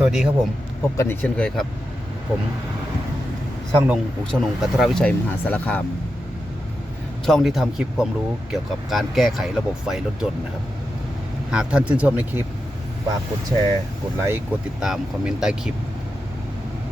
สวัสดีครับผมพบกันอีกเช่นเคยครับ ผมช่างนงอุช่างนงกัตราวิชัยมหาสารคาม ช่องที่ทำคลิปความรู้เกี่ยวกับการแก้ไขระบบไฟรถยนต์นะครับ หากท่านชื่นชอบในคลิปฝากกดแชร์ กดไลค์กดติดตามคอมเมนต์ใต้คลิป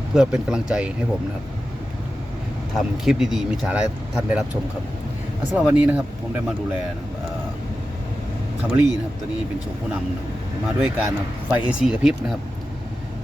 เพื่อเป็นกำลังใจให้ผมนะครับทำคลิปดีๆ มีสาระท่านได้รับชมครับสำหรับวันนี้นะครับ ผมได้มาดูแลนะคาร์บอรี่นะครับตัวนี้เป็นโฉมผู้นำนะมาด้วยการนะครับไฟ AC กระพริบนะครับ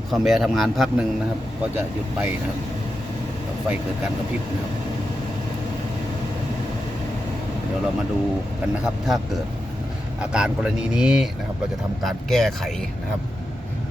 คอมแบร์ทำงานพักหนึ่งนะครับ ก็จะหยุดไปนะครับไฟเกิดการกระพริบนะครับ เดี๋ยวเรามาดูกันนะครับ ถ้าเกิดอาการกรณีนี้นะครับ เราจะทำการแก้ไขนะครับ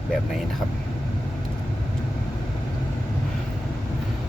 แบบไหนนะครับ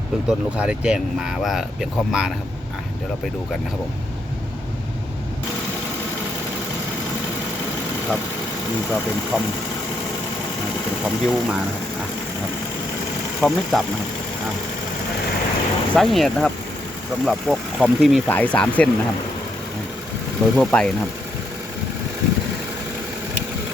เบื้องต้นลูกค้าได้แจ้งมาว่าเปลี่ยนคอมมานะครับเดี๋ยวเราไปดูกันนะครับผม ครับนี่ก็เป็นคอม เป็นคอมบิวมานะครับอะครับคอมไม่จับนะครับอะสาเหตุนะครับสำหรับพวกคอมที่มีสายสามเส้นนะครับ โดยทั่วไปนะครับ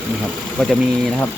นี่ครับ ก็จะมีนะครับ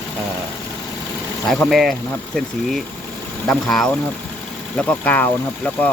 สายคอมแอร์นะครับ เส้นสีดำขาวนะครับ แล้วก็กาวนะครับ แล้วก็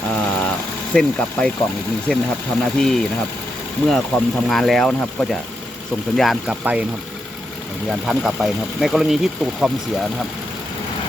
เอ่อเส้นกลับไปกล่องอีกหนึ่งเส้นนะครับทำหน้าที่นะครับ เมื่อคอมทำงานแล้วนะครับ ก็จะส่งสัญญาณกลับไปนะครับ ส่งสัญญาณพันกลับไปครับ ในกรณีที่ตูดคอมเสียนะครับ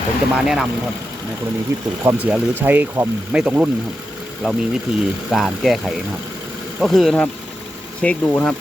ผมจะมาแนะนำครับ ในกรณีที่ตูดคอมเสียหรือใช้คอมไม่ตรงรุ่นครับ เรามีวิธีการแก้ไขนะครับ ก็คือนะครับ เช็คดูนะครับ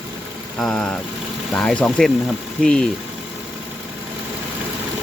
สายสองเส้นนะครับที่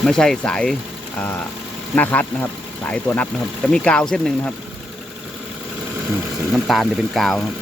ไม่ใช่สายหน้าคัดนะครับ สายตัวนับนะครับ จะมีกาวเส้นหนึ่งนะครับสีน้ำตาลจะเป็นกาวครับ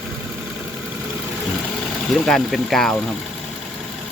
อืมสีน้ำตาลจะเป็นกาวนะครับ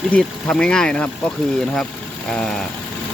วิธีทำง่ายๆนะครับ ก็คือนะครับ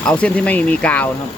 เอาเส้นที่ไม่มีกาวนะครับ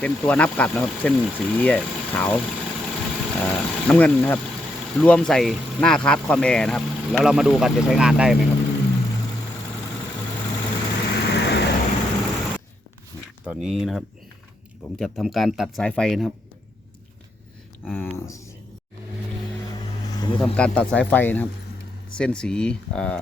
เป็นตัวนับกลับนะครับ เส้นสีขาวน้ำเงินนะครับ รวมใส่หน้าคาร์ดคอมแอร์นะครับ แล้วเรามาดูกันจะใช้งานได้ไหมครับ ตอนนี้นะครับ ผมจะทำการตัดสายไฟนะครับผมจะทำการตัดสายไฟนะครับ เส้นสีอ่า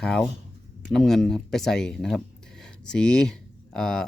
ขาวน้ำเงินครับไปใส่นะครับ สีอ่า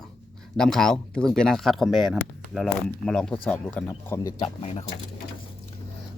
ดำขาวซึ่งเป็นหน้าคัดคอมแบรนครับแล้วเรามาลองทดสอบดูกันครับคอมจะจับไหมนะครับ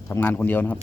ทำงานคนเดียวนะครับ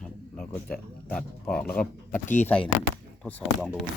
ครับเรา ก็จะตัดปอกแล้วก็ปัดกี้ใส่นะทดสอบลองดูนะ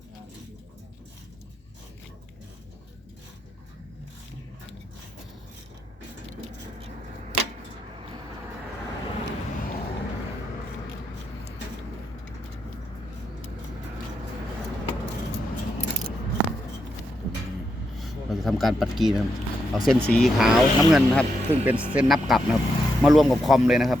เราจะทำการปัดกีนะครับ เอาเส้นสีขาวน้ำเงินนะครับ ซึ่งเป็นเส้นนับกลับนะครับ มารวมกับคอมเลยนะครับ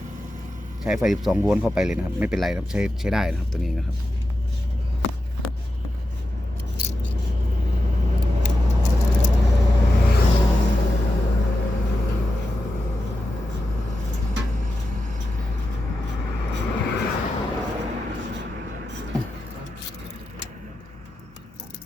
ใช้ไฟ 12 โวลต์เข้าไปเลยนะครับ ไม่เป็นไรครับใช้ใช้ได้นะครับตัวนี้นะครับ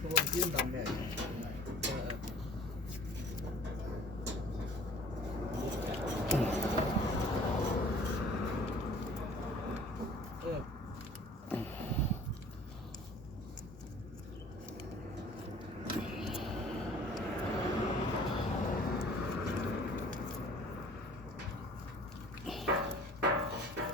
โอเคน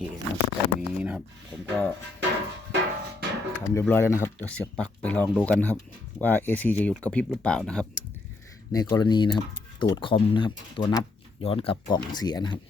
ครับตอนนี้นะครับ ผมก็ทำเรียบร้อยแล้วนะครับเดี๋ยวเสียบปลั๊กไปลองดูกันครับ ว่า AC จะหยุดกระพริบหรือเปล่านะครับ ในกรณีนะครับตูดคอมนะครับ ตัวนับย้อนกลับกล่องเสียนะครับ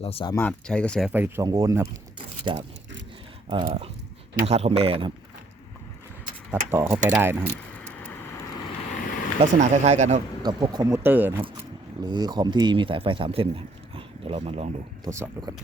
เราสามารถใช้กระแสไฟ 12 โวลต์นะครับ จากหน้าคาดคอมแอร์นะครับ ตัดต่อเข้าไปได้นะครับ ลักษณะคล้ายๆกันครับกับพวกคอมพิวเตอร์นะครับ หรือคอมที่มีสายไฟสามเส้นนะครับอะเดี๋ยวเรามาลองดูทดสอบดูกัน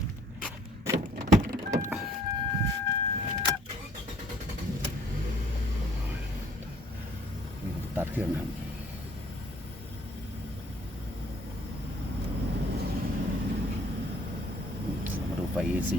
ตัดเครื่องครับมาดูไฟ AC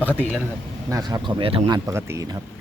ปกติแล้วนะครับ หน้าครับคอมแอร์ทำงานปกตินะครับ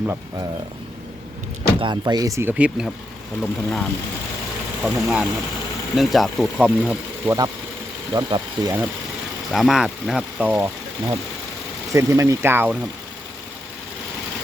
สำหรับการไฟ AC กระพริบนะครับพัดลมทำงานความทำงานครับ เนื่องจากตูดคอมนะครับตัวดับย้อนกลับเสียนะครับ สามารถนะครับต่อนะครับ เส้นที่ไม่มีกาวนะครับ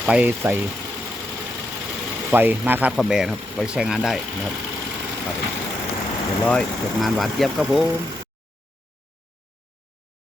ไปใส่ไฟหน้าคาดคอมแบนครับไว้ใช้งานได้นะครับเรียบร้อยจบงานหวานเจี๊ยบครับผม